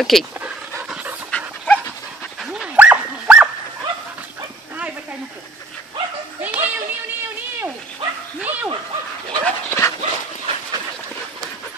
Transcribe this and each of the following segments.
Ok. Ai, vai cair no canto. Vem, Ninho, Ninho, Ninho, Ninho.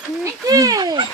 Ninho.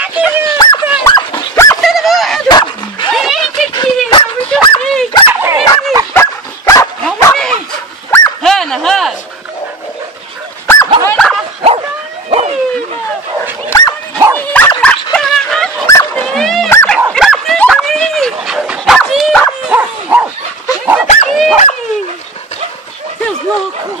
Seus loucos!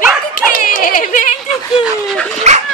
Vem aqui! Vem aqui!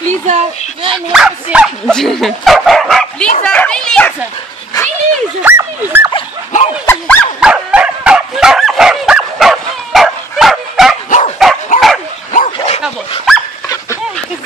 Lisa, vem você. Lisa, vem Lisa. Vem Lisa, vem Lisa. Acabou. É,